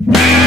Yeah.